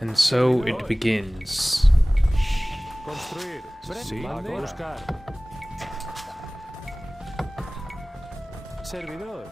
And so it begins. Construir. Sí, Mande. buscar. Servidor.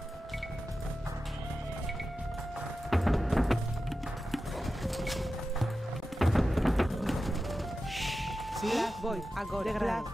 Sí, voy. Agora. Degrado.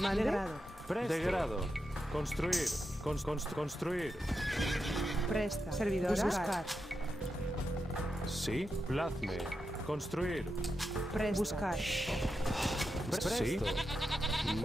Mande. Degrado. Presto. Degrado. Construir. Cons- cons- construir. Presta. Servidora. Buscar. Sí. Plazme. Construir. Presta. Buscar. Sí.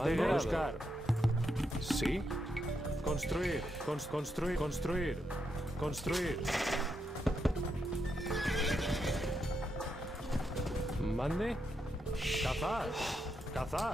Degrado. Buscar. Sí. Construir. Cons- construir. Construir. Construir. Mande. Cazar. Cazar.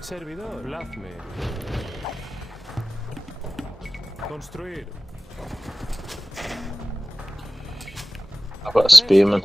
Servidor. Plazme. Construir. I've got a spearman.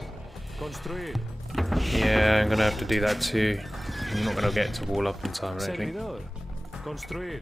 Yeah, I'm gonna have to do that too. I'm not gonna get to wall up in time, I don't think. Servidor. Construir.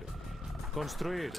Construir.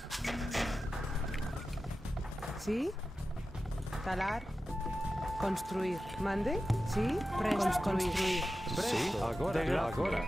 Sí. Talar. Construir. Mande. Sí. Presta. Construir. Sí. Agora. Agora.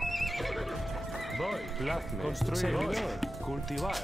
Voy. Plazme. Construir. Servidor. Cultivar.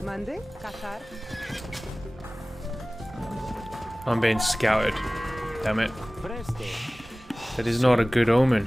Mande. Cazar. I'm being scouted. Damn it. That is not a good omen.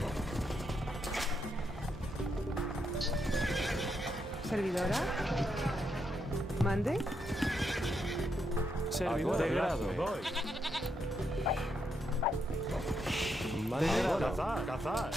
Servidora. Mande. Servidor. Degrado. Voy. Mande. Cazar. Cazar.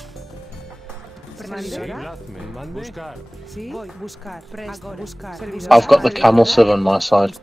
Mande. Mande. Buscar. Sí. Buscar. Presta. Buscar. I've got the camel civ on my side.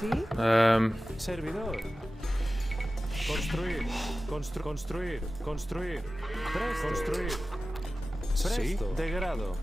Construir. Sí. Um, Servidor. Construir. Constru construir. Construir. Presto. Construir. Sí. Presto. Degrado.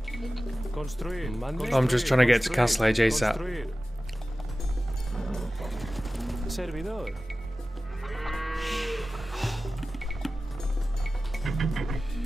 Construir. I'm just trying to get to Castle Age ASAP. Construir. Servidor.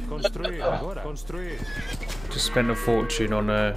Construir. Agora. Construir. just spent a fortune on a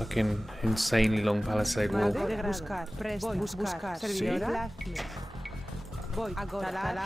fucking insanely long palisade wall. Mande. Buscar. Presta. Voy. Buscar. Servidora. Voy. Agora.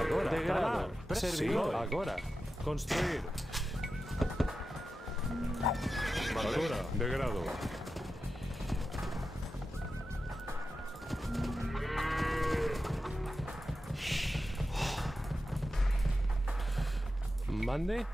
Agora. Degrado. Servidor. Agora. Construir. Mande.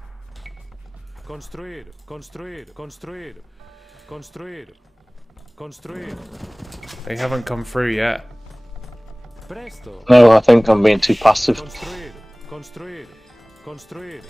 Construir. Construir. Construir. Construir. Construir. They haven't come through yet. Presto. No, I think I'm being too passive. Construir. Construir. Construir.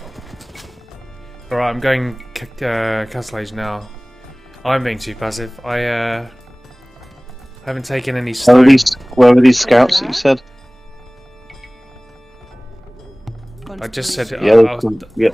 Alright, I'm going c- uh, Castle Age now. I'm being too passive. I uh, haven't taken any Where were these, where were these scouts that you said? I just said I, Yeah, I, was, cool. yeah.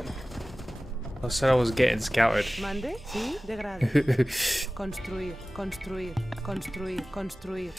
I said I was getting scouted. Mande. Sí. Degrado. Construir. Construir. Construir. Construir.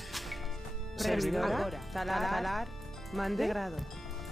Servidora. Agora. Talar. Talar. Mande. Degrado.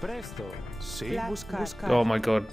Presto. Sí. Buscar. Buscar. oh my god.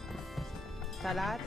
Talar.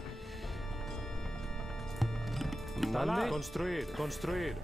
Talar. Construir. Construir.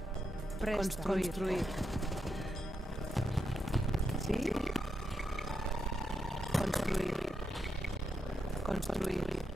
Presta. Construir. Sí. Construir. Construir. Construir.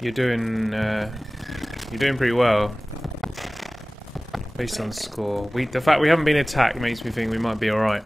You're doing uh, you're doing pretty well. Based on score. We the fact we haven't been attacked makes me think we might be alright.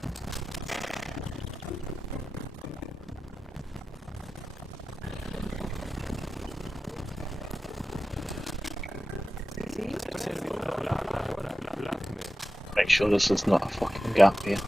Make sure this is not a fucking gap here.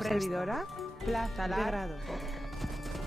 Servidora. Pla. Talar. Degrado.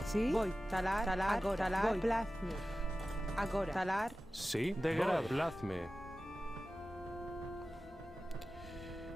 Sí. Voy. Talar. Talar. Agora. Talar. Voy. Plazme. Agora. Talar. Sí. Degrado. Plazme.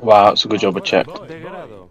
Wow, it's a good job I checked. Degrado.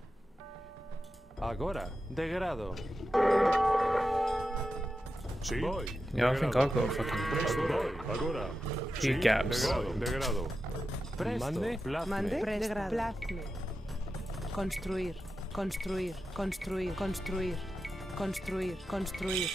Agora. Degrado. Sí. Voy. Yeah, I think I've got a fucking Agora. few gaps. Degrado. Presto. Mande. Plazme. Mande. Degrado. Plazme. Construir. Construir, construir, construir, construir, construir,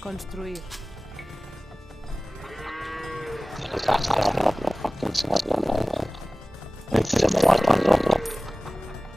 construir.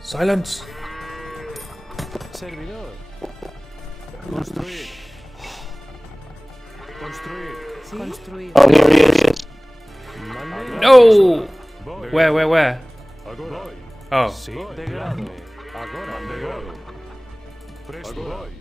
Silence! Servidor. Construir. Construir. Sí. Construir. Oh, here he is. No! Voy. Where, where, where? Oh. Sí, de grado. Agora. Mandegado. Presto. Voy.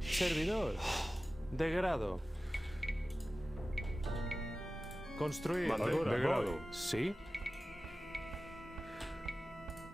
Servidor. De grado. Construir. Agora. Degrado. Sí.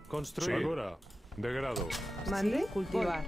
Construir. Agora. Degrado. Mande. Cultivar.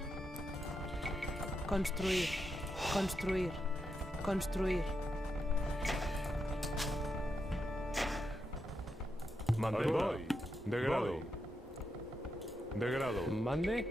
Construir. Construir. Construir. Mande. Voy. Degrado. Degrado. Mande.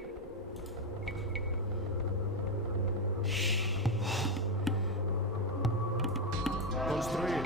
Construir.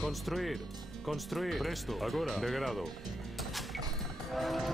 Construir. Construir. Presto. Agora. Degrado.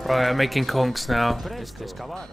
Right, I'm making conks now. Presto. Excavar.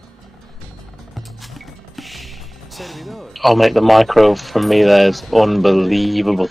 Servidor. Oh, the micro from me there is unbelievable.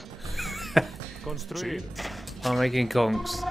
I'm making conks.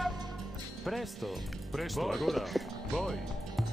Presto. Presto. Agora. Voy.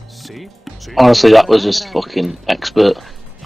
Sí. Sí. Honestly, that was just fucking expert.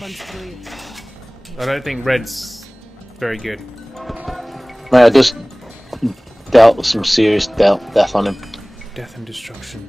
I don't think red's very good. Mate, I just dealt some serious dealt death on him. Death and destruction.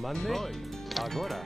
Mande. Voy. Agora.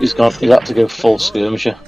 He's gone. He's had to go full skirmisher.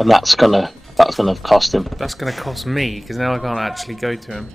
And that's gonna that's gonna cost him. That's gonna cost me, because now I can't actually go to him.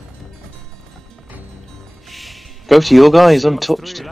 Go to your guy. He's untouched.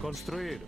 Construir.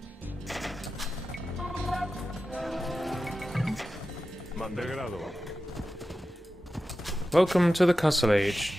Welcome to the Castle Age.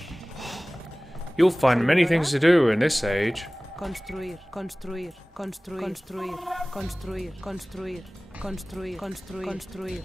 You'll find many things to do in this age. Construir, construir, construir, construir, construir, construir, construir, construir, construir.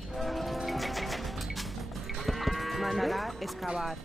Mandar, excavar.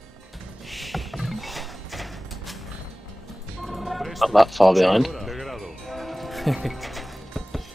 Presto. Not that far behind. Agora. Degrado.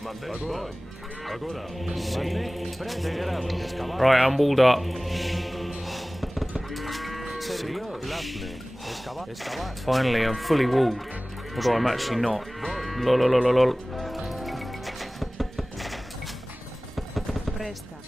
Mande. Agora. Agora. Mande. Presto. De grado. Excavar. Right, I'm walled up. Servidor. Plasme. Excavar. Excavar. Finally, I'm fully walled. Although I'm actually not. Lol, lol, lol, lol. Presta.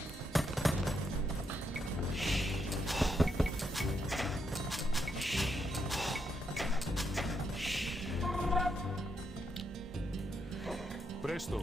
Presto.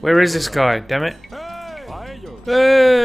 Where is this guy? Damn it. Hey!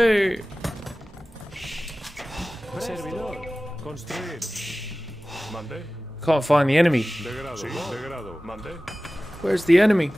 Can't find the enemy. Degrado. Sí. Degrado. Mande. Where's the enemy?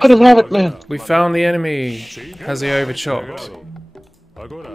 I don't have it, man. We found the enemy. Has he overchopped?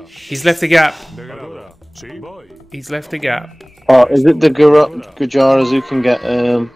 He's left a gap. Degrado. Sí. Voy. He's left a gap. Oh, is it the Gurjaras who can get um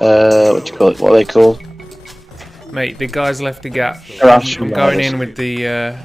uh what do you call it? What are they called? Mate, the guy's left a gap. I'm going in with the, uh...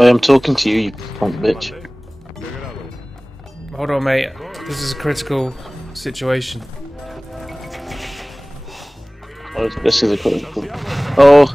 I am talking to you, you punk bitch. Hold on, mate. This is a critical situation. Oh, this is a critical. Oh,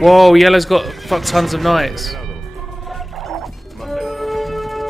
Whoa, yellow's got fuck tons of knights. Degrado. Mande.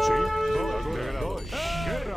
Sí. Voy. Degrado. Guerra.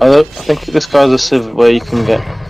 Agora. I, I think this guy's a civ where you can get.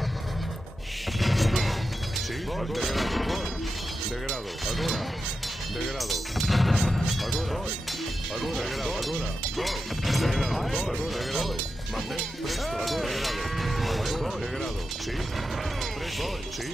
Sí. Degrado. Voy. Degrado. Agora. Degrado. Agora. Agora. Degrado. Agora. Degrado. Voy. Degrado. Mande. Presto. Agora. Degrado. Voy. Degrado. Sí. Presto. Sí.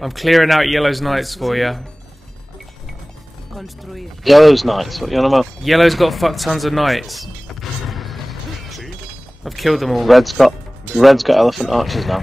I'm clearing out yellow's knights for you. Yellow's Knights, What you on about? Yellow's got fuck tons of knights. I've killed them all. Red's got. Red's got elephant archers now.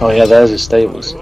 Oh yeah, there's his stables.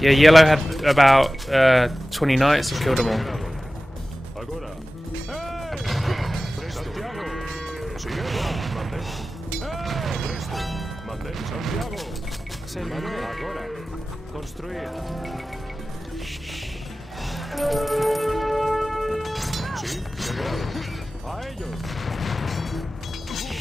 Yeah, Yellow had about uh, 20 knights and killed them all.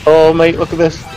Oh mate, look at this.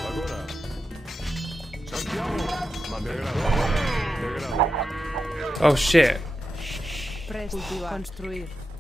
Oh shit.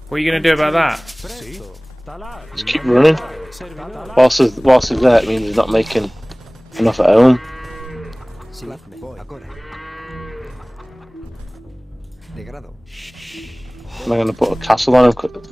What are you gonna do about that? Just keep running. Whilst he's, whilst he's there, it means he's not making enough at home. Sì, voy. Ancora. Degrado. Am I going to put a castle on him?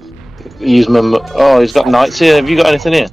Use my. Oh, he's got knights here. Have you got anything here?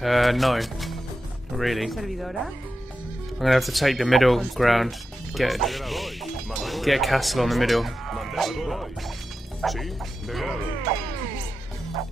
Uh, no. Not really. Servidora. I'm gonna have to take the middle ground. Get get a castle on the middle. Mande.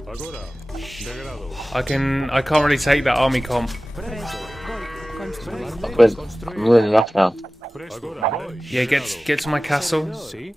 Agora. Sí. Degrado. I can. I can't really take that army comp. Presto. Voy. Construir. Wait, I'm running off now. Presto. Yeah, get get to my castle. Sí.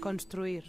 Construir.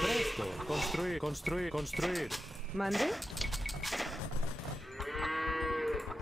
Presto. Construir. Construir. Construir. Mande.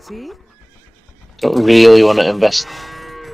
¿Sí? Don't really want to invest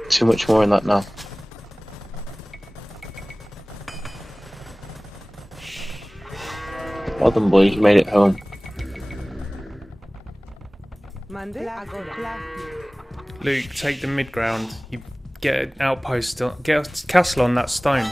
too much more in that now. Well done, boys. You made it home. Luke, take the mid ground. You get an outpost. on- Get a castle on that stone.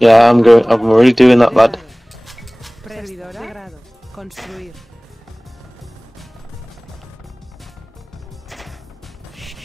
Yeah, I'm going. I'm already doing that, lad.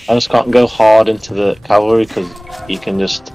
I just can't go hard into the cavalry because you can just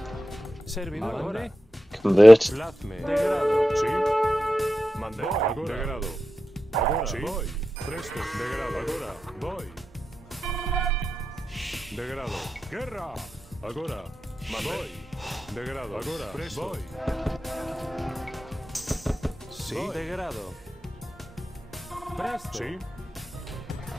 convert.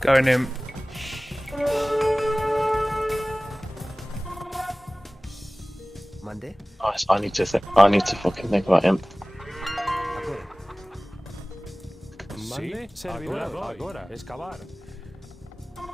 Going in. Mande. Nice. I need to. Th- I need to fucking think about him. Agora. Mande. Servidor. Agora. Agora. Excavar.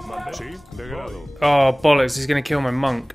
Mande. Sí. Degrado. Oh bollocks! He's gonna kill my monk.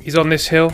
He's on this hill.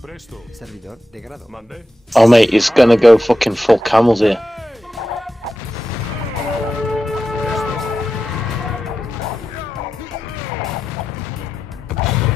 Presto. Servidor. Degrado. Mande. Oh, mate, he's gonna go fucking full camels here.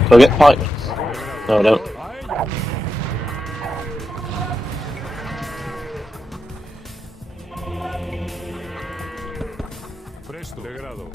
Go get pipe. No, I don't. Presto. Degrado.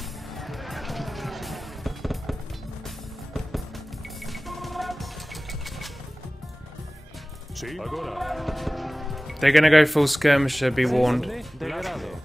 They're gonna go full skirmisher. Be warned. Degrado.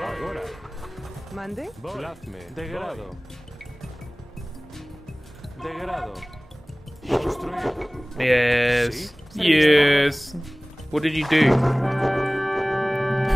Agora. Mande. Degrado. Degrado. Construir. Yes. Yes. What did you do?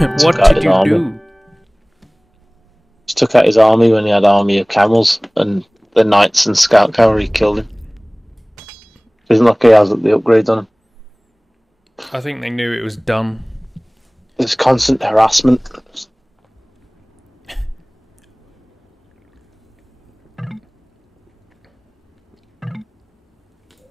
Took what did his you army. do? Just took out his army when he had army of camels, and the knights and scout cavalry killed him. Isn't like he has the upgrades on him. I think they knew it was done. There's constant harassment.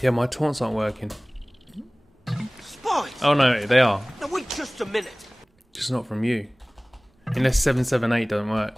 Yeah, my taunts aren't working. Spies! Oh no, they are. Now wait just a minute. Just not from you. Unless 778 doesn't work.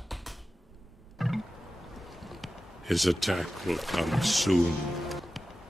His attack will come soon.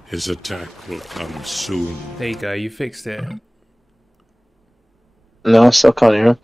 His attack will come soon. There you go, you fixed it. No, I still can't hear him.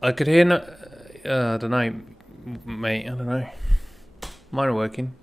I could hear. No, uh, I don't know, m- mate. I don't know. Mine are working.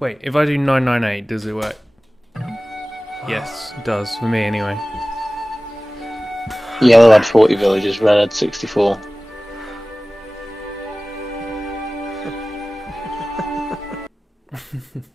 Wait, if I do 998, does it work? Yes, it does for me anyway. Yellow had 40 villages, red had 64.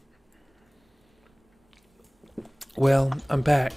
Well, I'm back.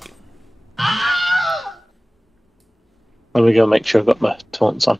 Let me go make sure I've got my taunts on.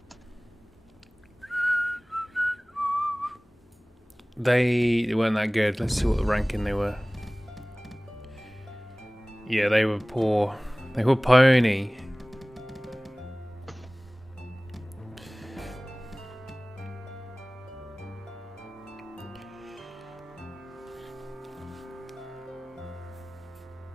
They weren't that good. Let's see what the ranking they were. Yeah, they were poor. They were pony.